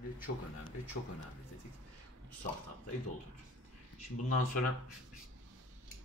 önemli, çok önemli, çok önemli dedik. 36 haftayı doldurduk. Şimdi bundan sonra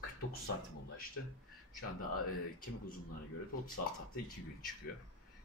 49 santim ulaştı. Şu anda e, kemik uzunluğuna göre de 36 hafta 2 gün çıkıyor.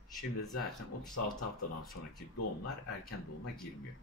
Şimdi zaten 36 haftadan sonraki doğumlar erken doğuma girmiyor.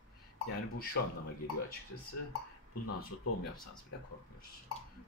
Yani bu şu anlama geliyor açıkçası. Bundan sonra doğum yapsanız bile korkmuyoruz.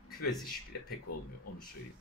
Küvez iş bile pek olmuyor onu söyleyeyim.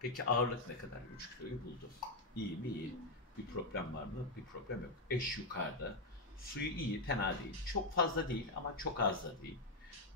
Peki ağırlık ne kadar? 3 kiloyu buldum. İyi mi? İyi. Bir problem var mı? Bir problem yok. Eş yukarıda. Suyu iyi, fena değil. Çok fazla değil ama çok az da değil.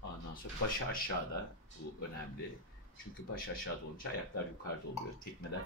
Ondan sonra başı aşağıda. Bu önemli. Çünkü baş aşağıda olunca ayaklar yukarıda oluyor. Tekmeler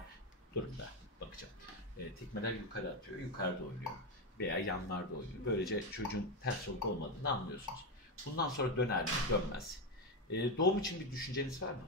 durumda. Bakacağım. E, tekmeler yukarı atıyor. Yukarıda oynuyor. Veya yanlarda oynuyor. Böylece çocuğun ters yolda olmadığını anlıyorsunuz. Bundan sonra döner mi? Dönmez. E, doğum için bir düşünceniz var mı?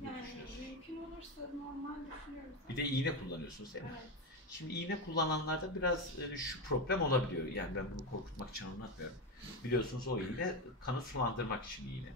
Ne Yani mümkün olursa normal düşünüyoruz. Bir de iğne kullanıyorsunuz değil mi? Evet. Şimdi iğne kullananlarda biraz e, şu problem olabiliyor. Yani ben bunu korkutmak için anlatmıyorum. Biliyorsunuz o iğne kanı sulandırmak için iğne.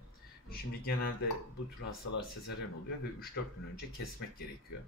Şimdi genelde bu tür hastalar sezaryen oluyor ve 3-4 gün önce kesmek gerekiyor.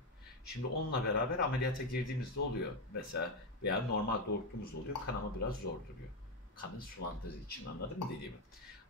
Şimdi onunla beraber ameliyata girdiğimizde oluyor. Mesela veya normal doğurttuğumuzda oluyor. Kanama biraz zor duruyor. Kanın sulandırdığı için anladın mı dediğimi?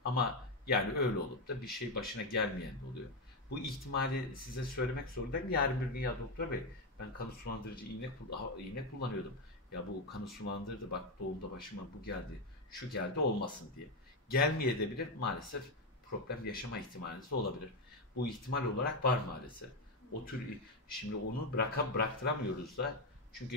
Ama yani öyle olup da bir şey başına gelmeyen de oluyor. Bu ihtimali size söylemek zorundayım. Yarın bir gün ya doktor bey ben kanı sulandırıcı iğne, iğne kullanıyordum. Ya bu kanı sulandırdı bak doğumda başıma bu geldi, şu geldi olmasın diye. Gelmeyebilir maalesef problem yaşama ihtimaliniz de olabilir. Bu ihtimal olarak var maalesef. O tür şimdi onu bıraka bıraktıramıyoruz da çünkü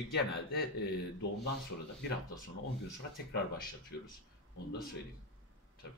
genelde e, doğumdan sonra da bir hafta sonra 10 gün sonra tekrar başlatıyoruz. Onu da söyleyeyim. Tabii.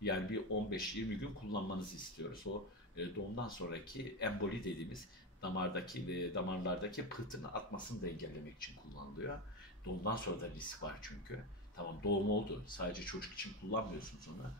Yani bir 15-20 gün kullanmanızı istiyoruz. O doğumdan sonraki emboli dediğimiz damardaki ve damarlardaki pıhtının atmasını da engellemek için kullanılıyor. Doğumdan sonra da risk var çünkü. Tamam doğum oldu. Sadece çocuk için kullanmıyorsunuz onu.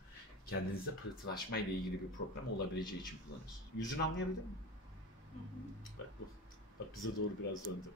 Kendinizde pıhtılaşma ile ilgili bir problem olabileceği için kullanıyorsunuz. Yüzünü anlayabildin mi? Hı hı. Bak bu. Bak bize doğru biraz döndü.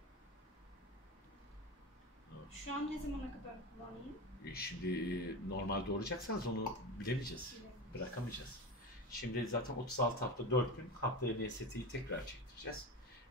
Şu an ne zamana kadar kullanayım? E, Şimdi e, normal doğuracaksanız onu bilemeyeceğiz. Bırakamayacağız. Şimdi zaten 36 hafta 4 gün haftaya NST'yi tekrar çektireceğiz.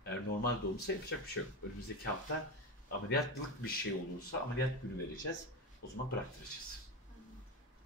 Eğer normal doğumsa yapacak bir şey yok. Önümüzdeki hafta ameliyatlık bir şey olursa ameliyat günü vereceğiz. O zaman bıraktıracağız.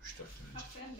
3-4 gün önce. Haftaya mı?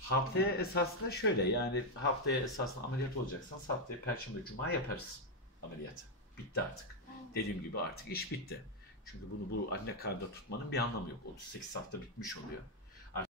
Haftaya esasında şöyle yani haftaya esasında ameliyat olacaksanız haftaya perşembe cuma yaparız ameliyatı. Bitti artık. Dediğim gibi artık iş bitti. Çünkü bunu bu anne karnında tutmanın bir anlamı yok. 38 hafta bitmiş oluyor.